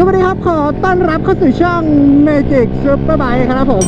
สวัสดีครับขอต้อนรับเข้าสู่ช่อง Magic Super Bike ครับผม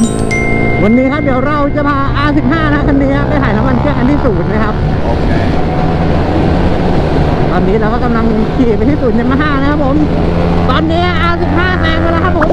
วันนี้ครับเดี๋ยวเราจะพา R15 นะคันนี้ไปถ่ายน้ำมันเครื่องอันที่ศูนย์นะครับตอนนี้เราก็กำลังขี่ไปที่ศูนย์ยามาฮ่านะครับผม ตอนนี้ R15 แรงไปแล้วครับผม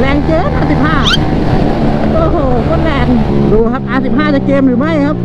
แรงเกิน R15 โอ้โหก็แรงดูครับ R15 จะเกมหรือไม่ครับ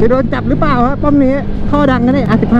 จะโดนจับหรือเปล่าครับป้อมนี้ข้อดังกันเลย R15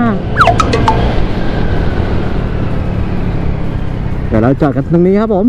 เดี๋ยวเราจอดกันตรงนี้ครับผม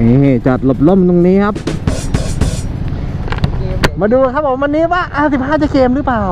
นี่จอดหลบล่มตรงนี้ครับ มาดูครับผมวันนี้ว่า R15 จะเกมหรือเปล่า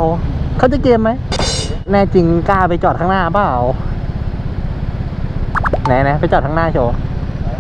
เขาจะเกมไหม แน่จริงกล้าไปจอดข้างหน้าเปล่าไหนนะไปจอดข้างหน้าโชว์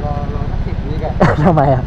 รอรอสักสิบวิกันทำไมอะ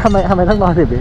ทำไมทำไมต้องรอสิบวิ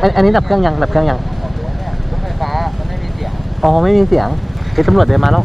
อันอันนี้ดับเครื่องยังดับเครื่องยังองรถเนี่ยรถไฟฟ้ามันไม่มีเสียง อ๋อไม่มีเสียงไอ้ตำรวจเดินมาแล้ว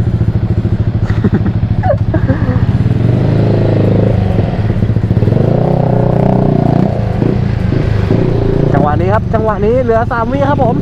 จังหวะ นี้ครับ จังหวะนี้เหลือสามวิครับผม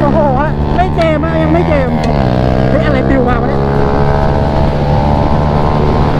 โอ้โหไม่เกมยังไม่เกมเฮ้ยอะไรปิวมาวะเนี่ย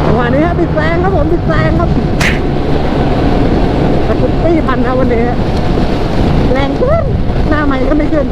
จังหวะนี้ครับปิดแซงครับผมปิดแซงครับสกุปปี้พันครับวันนี้แรงขึ้นหน้าใหม่ก็ไม่ขึ้น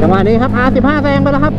จังหวะนี้ครับ R15 แซงไปแล้วครับ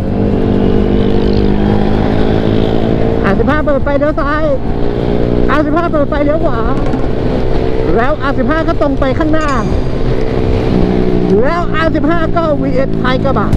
R15 เปิดไฟเลี้ยวซ้าย R15 เปิดไฟเลี้ยวขวา แล้ว R15 ก็ตรงไปข้างหน้า แล้ว R15 ก็ VS ท้ายกระบะ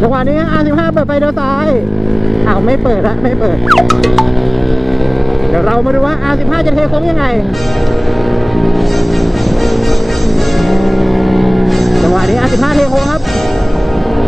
จังหวะนี้ R15 เปิดไฟเลี้ยวซ้าย อ้าวไม่เปิดละไม่เปิด เดี๋ยวเรามาดูว่า R15 จะเทโค้งยังไง จังหวะนี้ R15 เทโค้งครับ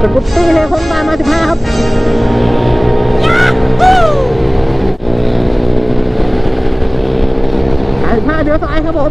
สกุปปี้เทโค้งตาม R15 ครับยาฮู R15 เดี๋ยวซ้ายครับผม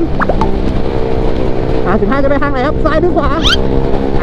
R15 จะไปทางไหนครับซ้ายหรือขวา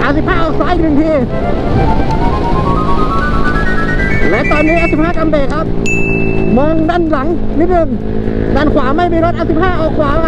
R15 ออกซ้ายอีกหนึ่งทีและตอนนี้ R15 กำเบรกครับ มองด้านหลังนิดนึงด้านขวาไม่มีรถ R15 ออกขวาไป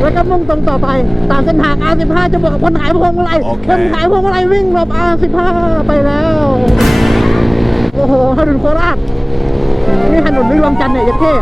แล้วก็มุ่งตรงต่อไป ตามเส้นทาง R15 จะบอกกับคนขายพวงมาลัยโอเคคนขายพวงมาลัยวิ่งหลบ R15 ไปแล้ว โอ้โหถนนโคราชนี่ถนนไม่รวมจันทร์เนี่ยยัดเท่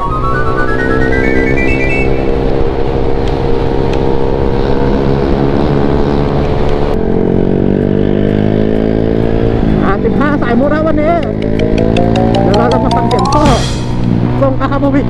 ตรงอาคาโมวิก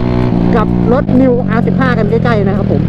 กับรถนิว R15 กันใกล้ๆนะครับผม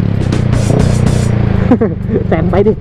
แซงไปดิ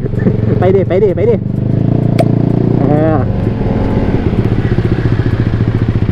ไปดิ ไปดิ ไปดิ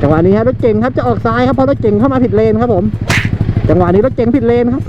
จังหวะนี้ครับรถเก่งครับจะออกซ้ายครับเพราะรถเก่งเข้ามาผิดเลนครับผม จังหวะนี้รถเก่งผิดเลนครับ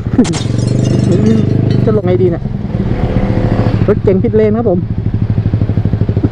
จะลงไงดีเนี่ยรถเก่งผิดเลนครับผม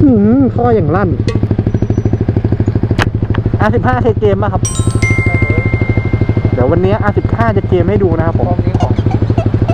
อืข้ออย่างลั่น R15 เคเกมป่ะครับ ดี๋ยววันนี้ R15 จะเกมให้ดูนะครับผมป้อมนี้ของ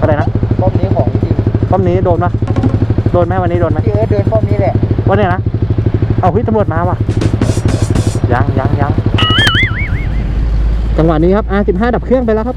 อะไรนะป้อมนี้ของจริงป้อมนี้โดนปะโดนไหมวันนี้โดนไหมพี่เอิร์ธเดินป้อมนี้แหละวันนี้นะเอาพี่ตำรวจมาว่ะยังยังยังจังหวะนี้ครับ R15 ดับเครื่องไปแล้วครับ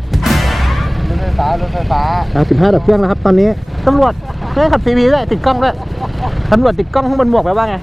รถไฟฟ้ารถไฟฟ้า R15 ดับเครื่องแล้วครับ ตอนนี้ตำรวจเพื่อนขับซีวีด้วยติดกล้องด้วยตำรวจติดกล้องข้างบนหมวกไว้ว่าไง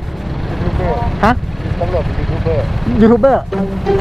ยูทูบเบอร์ฮะตำรวจเป็นยูทูบเบอร์ยูทูบเบอร์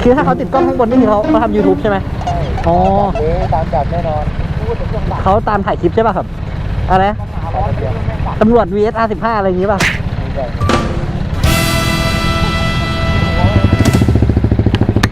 คือถ้าเขาติดกล้องข้างบนนี่คือเขาเขาทำยูทูบใช่ไหมใช่ อ๋อเลยตามจับแน่นอนพูดแต่เครื่องดับเขาตามถ่ายคลิปใช่ป่ะครับ อะไรนะร้อนเดียวตำรวจ VS R15 อะไรอย่างงี้ป่ะใช่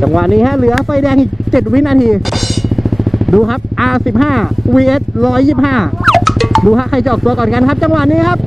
จังหวะนี้ฮะเหลือไฟแดงอีก 7 วินาที ดูครับ R15 VS 125 ดูฮะใครจะออกตัวก่อนกันครับ จังหวะนี้ครับ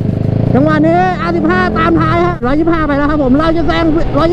จังหวะนี้ R15 ตามท้ายฮะ125 ไปแล้วครับผม เราจะแซง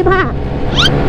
125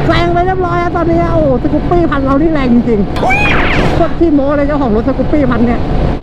แซงไปเรียบร้อยแล้วตอนนี้โอ้สกุปปี้พันเรานี่แรงจริงๆโคตรที่โม้เลยเจ้าของรถสกุปปี้พันเนี่ย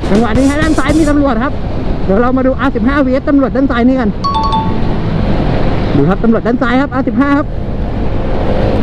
จังหวะนี้ฮะด้านซ้ายมีตำรวจครับ เดี๋ยวเรามาดู R15 VS ตำรวจด้านซ้ายนี่กันดูครับตำรวจด้านซ้ายครับ R15 ครับ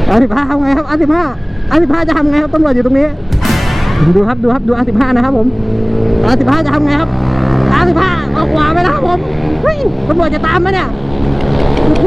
อาสิบห้าทำไงครับอาสิบห้าอาสิบห้าจะทำไงครับตำรวจอยู่ตรงนี้ดูครับดูครับดูอาสิบห้านะครับผมอาสิบห้าจะทำไงครับอาสิบห้าออกขวาไปแล้วครับผมเฮ้ยตำรวจจะตามไหมเนี่ยโอเค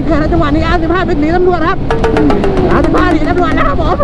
งเกินแล้วจังหวะนี้อาสิบห้าเป็นหนีตำรวจครับอาสิบห้าหนีตำรวจแล้วครับผม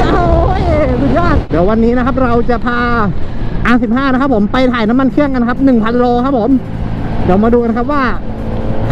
โอ้ยสุดยอดเดี๋ยววันนี้นะครับเราจะพา R15 นะครับผมไปถ่ายน้ำมันเครื่องกันครับ 1,000 โลครับผม เดี๋ยวมาดูกันครับว่า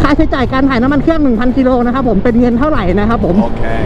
ค่าใช้จ่ายการถ่ายน้ำมันเครื่อง 1,000 กิโลนะครับผมเป็นเงินเท่าไหร่นะครับผม Okay.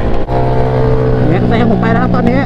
เนี่ยแซงผมไปแล้วครับตอนนี้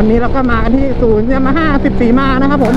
วันนี้เราก็มากันที่ศูนย์ยามาฮ่า14มานะครับผม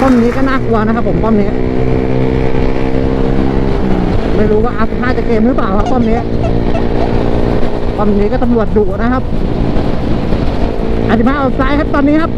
ป้อมนี้ก็น่ากลัวนะครับผมป้อมนี้ ไม่รู้ว่าอาร์5จะเกมหรือเปล่าครับป้อมนี้ป้อมนี้ก็ตำรวจดุนะครับอาร์5ออกซ้ายครับตอนนี้ครับ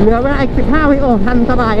เหลือเวลาอีก15วิโอทันสบาย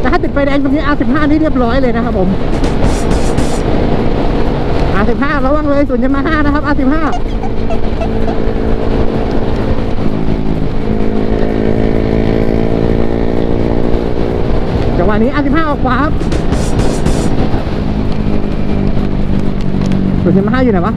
แต่ถ้าติดไฟแดงตรงนี้ R15 นี่เรียบร้อยเลยนะครับผม R15 ระวังเลยส่วนยามาฮ่านะครับ R15 จังห วะนี้ R15 ออกขวาครับส่วนยามาฮ่าอยู่ไหนวะ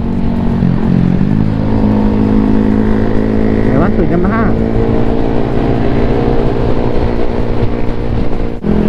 ไหนวะส่วนยามาฮ่า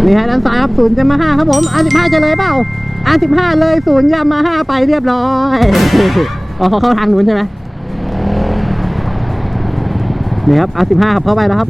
นี่ฮะด้านซ้ายครับศูนย์ยามาฮ่าครับผม R15 จะเลยเปล่า R15 เลยศูนย์ยามาฮ่าไปเรียบร้อยอ๋อเขาเข้าทางนู้นใช่ไหมนี่ครับ R15 ครับเข้าไปแล้วครับ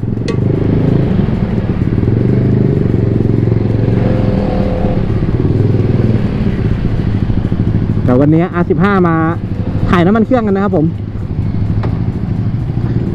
แต่วันนี้ R15 มาถ่ายน้ำมันเครื่องกันนะครับผม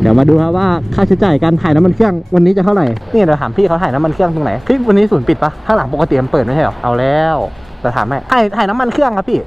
เดี๋ยวมาดูครับว่าค่าใช้จ่ายการถ่ายน้ำมันเครื่องวันนี้จะเท่าไหร่ นี่เดี๋ยวถามพี่เขาถ่ายน้ำมันเครื่องตรงไหนพี่วันนี้ศูนย์ปิดปะข้างหลังปกติมันเปิดไม่ใช่หรอ เอาแล้วเดี๋ยวถามให้ถ่ายถ่ายน้ำมันเครื่องครับพี่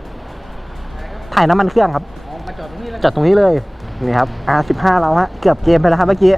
ถ่ายน้ำมันเครื่องครับมาจอดตรงนี้เลยจอดตรงนี้เลย นี่ครับ R15 เราฮะ เกือบเกมไปแล้วครับเมื่อกี้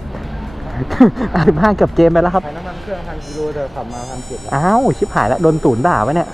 R15 เกือบเกมไปแล้วครับใช้น้ำมันเครื่องพันกิโลแต่ขับมาพันเจ็ดอ้าวชิบหายแล้วโดนศูนย์ด่าไว้เนี่ย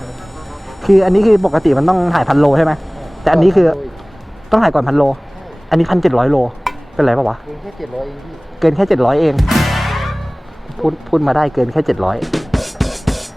คืออันนี้คือปกติมันต้องถ่ายพันโลใช่ไหม แต่อันนี้คือต้องถ่ายก่อนพันโล อันนี้พันเจ็ดร้อยโล เป็นไรปะวะเพียงแค่เจ็ดร้อยเองพี่เกินแค่เจ็ดร้อยเอง พูดพูดมาได้เกินแค่เจ็ดร้อย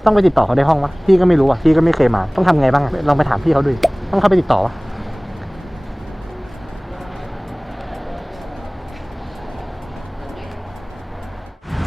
ต้องไปติดต่อเขาในห้องวะพี่ก็ไม่รู้อะ พี่ก็ไม่เคยมา ต้องทำไงบ้างอะลองไปถามพี่เขาดูดิต้องเข้าไปติดต่อวะ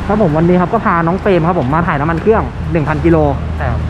ครับผมวันนี้ครับก็พาน้องเปรมครับผมมาถ่ายน้ำมันเครื่องหนึ่งพันกิโล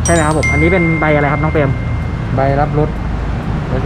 ใช่ไหมครับผมอันนี้เป็นใบอะไรครับน้องเปรมใบรับรถ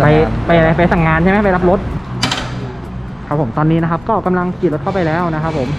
ไปไปอะไรไปสั่งงานใช่ไหมไปรับรถครับผมตอนนี้นะครับ ก็กำลังขี่รถเข้าไปแล้วนะครับผม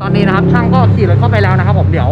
ตอนนี้นะครับ ช่างก็ ขี่รถเข้าไปแล้วนะครับผมเดี๋ยว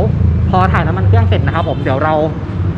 พอถ่ายน้ำมันเครื่องเสร็จนะครับผมเดี๋ยวเรา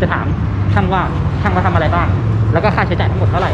จะถามช่างว่าช่างมาทำอะไรบ้าง แล้วก็ค่าใช้จ่ายทั้งหมดเท่าไหร่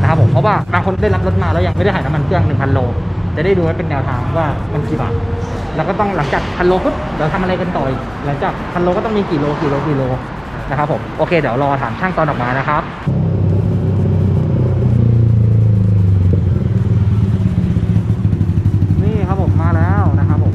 นะครับผมเพราะว่าบางคนได้รับรถมาแล้วยังไม่ได้ถ่ายน้ำมันเครื่อง1,000โลจะได้ดูไว้เป็นแนวทางว่ามันกี่บาทแล้วก็ต้องหลังจากพันโลปุ๊บเดี๋ยวทำอะไรกันต่ออีกหลังจากพันโลก็ต้องมีกี่โลกี่โลกี่โลนะครับผมโอเคเดี๋ยวรอถามช่างตอนออกมานะครับ นี่ครับผมมาแล้วนะครับผม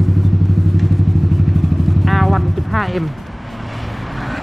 R1.5M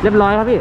เรียบร้อยครับพี่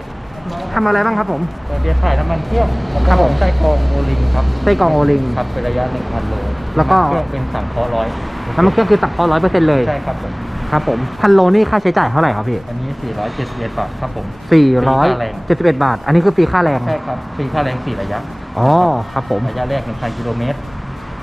ทำอะไรบ้างครับผม ตัวเดียวถ่ายน้ำมันเครื่องแล้วครัก็บผม ใส่กรองโอลิงครับไส้กรองโอลิง ขับเป็นระยะหนึ่งพันโลแล้วก็ เครื่องเป็นสั่งเคอร้อยน้ำมันเครื่องคือตักพอร้อยเปอร์เซ็นต์เลย ใช่ครับผมครับผมพันโลนี่ค่าใช้จ่ายเท่าไหร่ครับพี่อันนี้สี่ร้อยเจ็ดสิบเอ็ดบาทครับผม สี่ร้อยฟรีค่าแรงเจ็ดสิบเอ็ดบาท อันนี้คือฟรีค่าแรง ใช่ครับฟรีค่าแรงสี่ระยะ อ๋อ ครับผมระยะแรกหนึ่งพันกิโลเมตร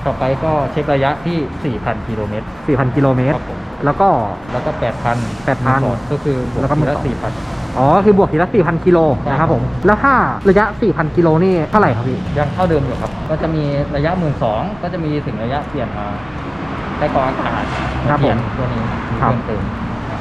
ต่อไปก็เช็คระยะที่สี่พันกิโลเมตรสี่พันกิโลเมตร ครับผม แล้วก็ แล้วก็แปดพัน8,000ก็คือบวกแล้วก็ทีละ1,200สี่พันอ๋อ คือบวกทีละสี่พันกิโลใช่นะครับผม แล้วถ้าระยะสี่พันกิโลนี่เท่าไหร่ครับพี่ ยังเท่าเดิมอยู่ครับ ก็จะมีระยะหมื่นสองก็จะมีถึงระยะเปลี่ยนมาได้กรองอากาศครับผมเปลี่ยนตัวนี้ครับ เพิ่มเติม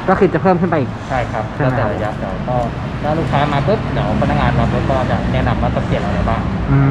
ก็คือจะเพิ่มขึ้นไปอีก ใช่ครับใช่ไหม แล้วแต่ระยะเดี๋ยวก็ถ้าลูกค้ามาปุ๊บเดี๋ยวพนักงานมาปุ๊บก็จะแนะนำว่าต้องเปลี่ยนอะไรบ้าง อืม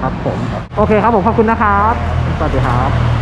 ครับผม โอเคครับผม ขอบคุณนะครับ สวัสดีครับ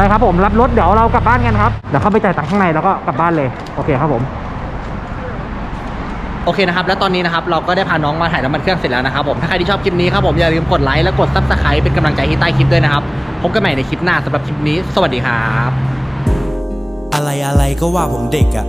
ไปครับผมรับรถเดี๋ยวเรากลับบ้านกันครับเดี๋ยวเข้าไปจ่ายตังค์ข้างในแล้วก็กลับบ้านเลยโอเคครับผมโอเคนะครับ แล้วตอนนี้นะครับเราก็ได้พาน้องมาถ่ายน้ำมันเครื่องเสร็จแล้วนะครับผม ถ้าใครที่ชอบคลิปนี้ครับผมอย่าลืมกดไลค์และกดซับสไครป์เป็นกำลังใจให้ใต้คลิปด้วยนะครับ พบกันใหม่ในคลิปหน้าสำหรับคลิปนี้ สวัสดีครับ อะไรอะไรก็ว่าผมเด็กอะ่ะ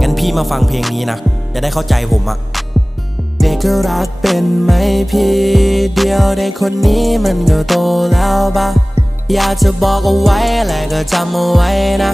งั้นพี่มาฟังเพลงนี้นะ จะได้เข้าใจผมอะ่ะ เด็กก็รักเป็นไหมพี่ เดียวเด็กคนนี้มันก็โตแล้วปะ อยากจะบอกเอาไว้แหละก็จำเอาไว้นะ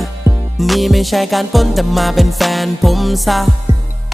นี่ไม่ใช่การป้นแต่มาเป็นแฟนผมซะ